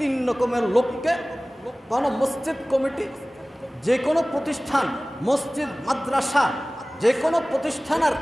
তিন রকমের লোককে কোনো মসজিদ কমিটি, যে কোনো প্রতিষ্ঠান, মসজিদ, মাদ্রাসা, যে কোনো প্রতিষ্ঠানের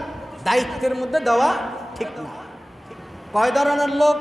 দায়িত্বের মধ্যে দেওয়া ঠিক না। কয় ধরনের লোক?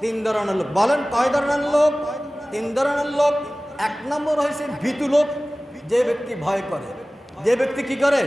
তিন ধরনের লোক। বলেন কয় ধরনের লোক? তিন ধরনের লোক। এক নম্বর হয়েছে ভীতু লোক, যে ব্যক্তি ভয় করে। যে ব্যক্তি কি করে?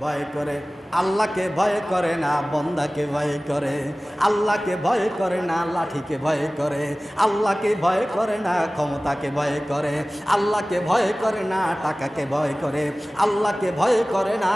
ভয় করে। আল্লাহকে ভয় করে না, বন্দাকে ভয় করে। আল্লাহকে ভয় করে না, লাঠিকে ভয় করে। আল্লাহকে ভয় করে না, ক্ষমতাকে ভয় করে। আল্লাহকে ভয় করে না, টাকাকে ভয় করে। আল্লাহকে ভয় করে না,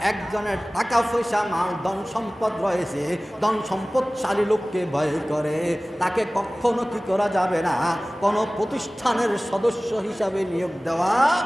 একজনের টাকা পয়সা মাল, ধন সম্পদ রয়েছে, ধন সম্পদশালী লোককে ভয় করে। তাকে কখনো কি করা যাবে না? কোনো প্রতিষ্ঠানের সদস্য হিসাবে নিয়োগ দেওয়া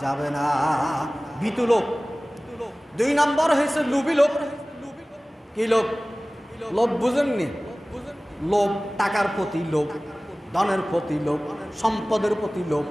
যাবে না। ভীতু লোক দুই নম্বর হয়েছে লুবি লোভ। কি লোভ? লোভ বুঝেননি? লোভ টাকার প্রতি লোভ, ধনের প্রতি লোভ, সম্পদের প্রতি লোভ।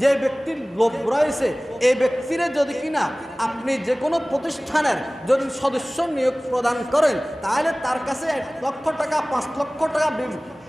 যে ব্যক্তির লোভ রয়েছে এই ব্যক্তিরে যদি কিনা আপনি যে কোনো প্রতিষ্ঠানের যদি সদস্য নিয়োগ প্রদান করেন, তাহলে তার কাছে এক লক্ষ টাকা, পাঁচ লক্ষ টাকা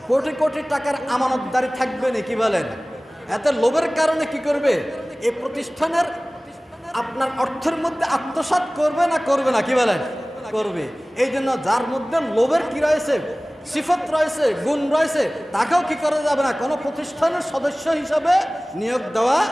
কোটি কোটি টাকার আমানতদারি থাকবে নাকি বলেন? এতে লোভের কারণে কি করবে? এই প্রতিষ্ঠানের আপনার অর্থের মধ্যে আত্মসাৎ করবে না করবে না? কি বলেন? করবে। এই জন্য যার মধ্যে লোভের কি রয়েছে, সিফত রয়েছে, গুণ রয়েছে, তাকেও কি করা যাবে না? কোনো প্রতিষ্ঠানের সদস্য হিসাবে নিয়োগ দেওয়া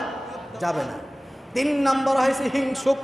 যাবে না। তিন নম্বর হয়েছে হিংসুক।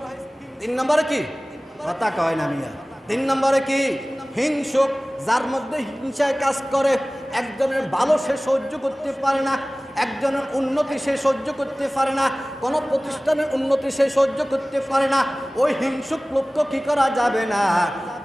তিন নম্বরে কি? কথা কয় না মিয়া। তিন নম্বরে কি? হিংসুক, যার মধ্যে হিংসায় কাজ করে। একজনের ভালো সে সহ্য করতে পারে না, একজনের উন্নতি সে সহ্য করতে পারে না, কোনো প্রতিষ্ঠানের উন্নতি সে সহ্য করতে পারে না, ওই হিংসুক লোককে কি করা যাবে না?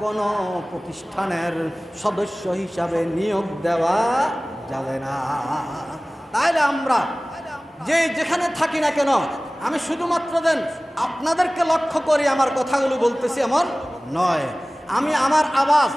কোনো প্রতিষ্ঠানের সদস্য হিসাবে নিয়োগ দেওয়া যাবে না। তাইলে আমরা যে যেখানে থাকি না কেন, আমি শুধুমাত্র দেন আপনাদেরকে লক্ষ্য করি আমার কথাগুলো বলতেছি, এমন নয়। আমি আমার আওয়াজ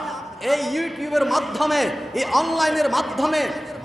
এই ইউটিউবের মাধ্যমে, এই অনলাইনের মাধ্যমে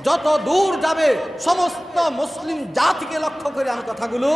যত দূর যাবে, সমস্ত মুসলিম জাতিকে লক্ষ্য করে আমি কথাগুলো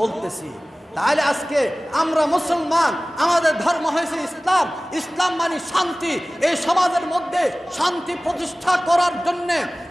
বলতেছি। তাহলে আজকে আমরা মুসলমান, আমাদের ধর্ম হয়েছে ইসলাম। ইসলাম মানে শান্তি। এই সমাজের মধ্যে শান্তি প্রতিষ্ঠা করার জন্য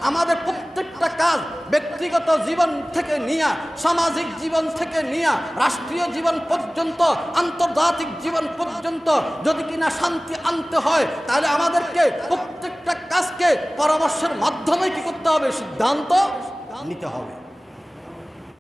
আমাদের প্রত্যেকটা কাজ ব্যক্তিগত জীবন থেকে নিয়ে, সামাজিক জীবন থেকে নিয়ে, রাষ্ট্রীয় জীবন পর্যন্ত, আন্তর্জাতিক জীবন পর্যন্ত যদি কিনা শান্তি আনতে হয়, তাহলে আমাদেরকে প্রত্যেকটা কাজকে পরামর্শের মাধ্যমে কি করতে হবে? সিদ্ধান্ত নিতে হবে।